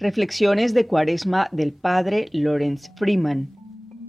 Reflexiones de Cuaresma del Padre Lorenz Freeman.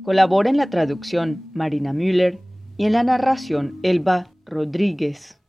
Colabora en la traducción Marina Müller y en la narración Elba Rodríguez.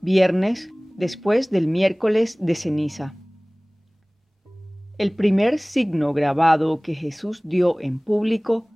Viernes después del miércoles de ceniza. El primer signo grabado que Jesús dio en público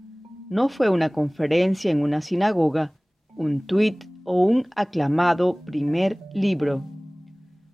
no fue una conferencia en una sinagoga, un tuit o un aclamado primer libro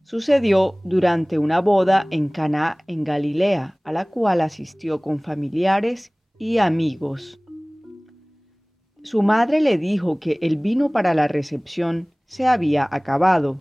Sucedió durante una boda en Caná, en Galilea, a la cual asistió con familiares y amigos. Su madre le dijo que el vino para la recepción se había acabado.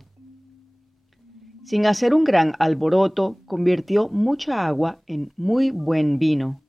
Sin hacer un gran alboroto, convirtió mucha agua en muy buen vino.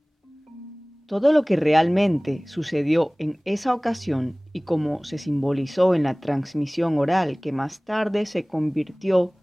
Todo lo que realmente sucedió en esa ocasión y como se simbolizó en la transmisión oral que más tarde se convirtió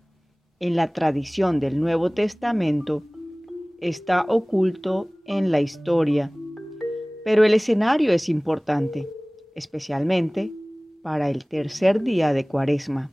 en la tradición del Nuevo Testamento está oculto en la historia, pero el escenario es importante, especialmente para el tercer día de Cuaresma.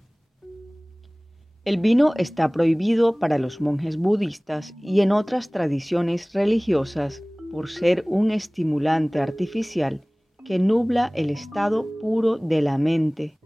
El vino está prohibido para los monjes budistas y en otras tradiciones religiosas por ser un estimulante artificial que nubla el estado puro de la mente.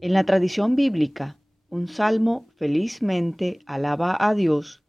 En la tradición bíblica, un salmo felizmente alaba a Dios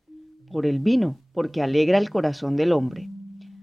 por el vino, porque alegra el corazón del hombre,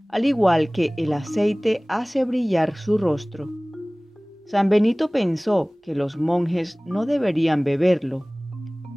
al igual que el aceite hace brillar su rostro. San Benito pensó que los monjes no deberían beberlo,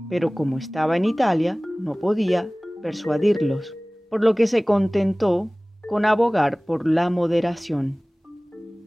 pero como estaba en Italia, no podía persuadirlos, por lo que se contentó con abogar por la moderación.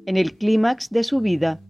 En el clímax de su vida,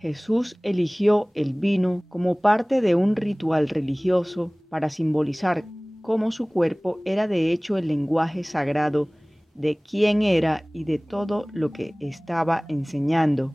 Jesús eligió el vino como parte de un ritual religioso para simbolizar cómo su cuerpo era de hecho el lenguaje sagrado de quién era y de todo lo que estaba enseñando.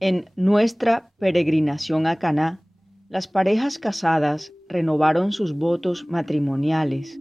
En nuestra peregrinación a Caná, las parejas casadas renovaron sus votos matrimoniales.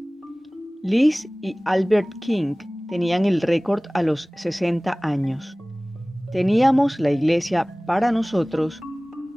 Liz y Albert King tenían el récord a los 60 años. Teníamos la iglesia para nosotros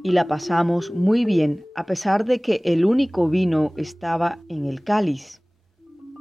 y la pasamos muy bien a pesar de que el único vino estaba en el cáliz.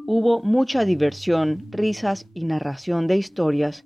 Hubo mucha diversión, risas y narración de historias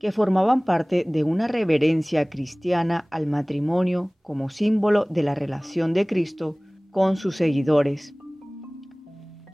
que formaban parte de una reverencia cristiana al matrimonio como símbolo de la relación de Cristo con sus seguidores.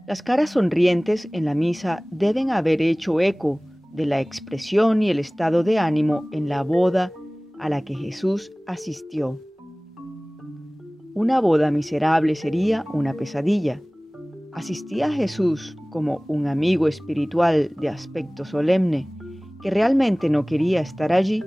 Las caras sonrientes en la misa deben haber hecho eco de la expresión y el estado de ánimo en la boda a la que Jesús asistió. Una boda miserable sería una pesadilla. Asistía Jesús como un amigo espiritual de aspecto solemne que realmente no quería estar allí,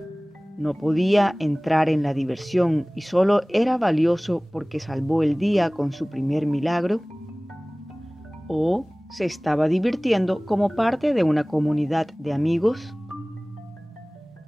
no podía entrar en la diversión y solo era valioso porque salvó el día con su primer milagro. O se estaba divirtiendo como parte de una comunidad de amigos?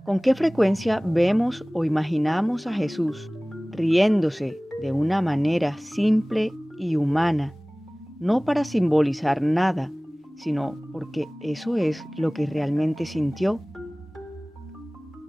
¿Con qué frecuencia vemos o imaginamos a Jesús riéndose de una manera simple y humana, no para simbolizar nada, sino porque eso es lo que realmente sintió?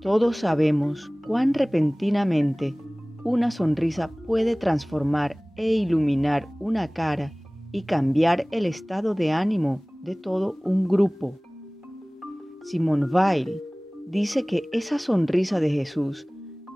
Todos sabemos cuán repentinamente una sonrisa puede transformar e iluminar una cara y cambiar el estado de ánimo de todo un grupo. Simone Weil dice que esa sonrisa de Jesús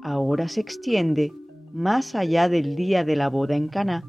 ahora se extiende más allá del día de la boda en Caná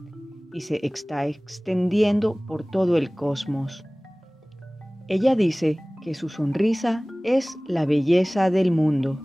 y se está extendiendo por todo el cosmos. Ella dice que su sonrisa es la belleza del mundo.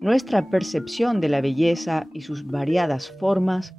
Nuestra percepción de la belleza y sus variadas formas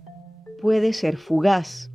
puede ser fugaz,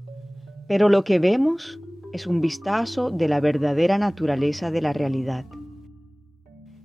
pero lo que vemos es un vistazo de la verdadera naturaleza de la realidad.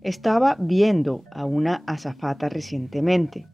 Estaba viendo a una azafata recientemente.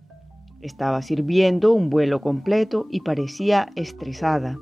Estaba sirviendo un vuelo completo y parecía estresada.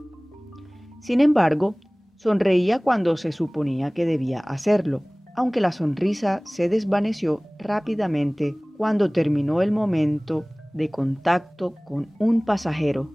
Sin embargo, sonreía cuando se suponía que debía hacerlo, aunque la sonrisa se desvaneció rápidamente cuando terminó el momento de contacto con un pasajero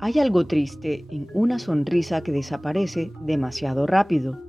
hay algo triste en una sonrisa que desaparece demasiado rápido.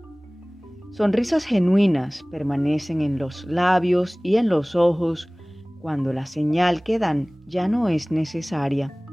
Sonrisas genuinas permanecen en los labios y en los ojos cuando la señal que dan ya no es necesaria.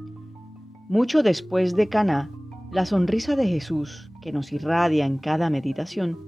Mucho después de Caná, La sonrisa de Jesús, que nos irradia en cada meditación,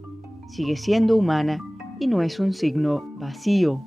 sigue siendo humana y no es un signo vacío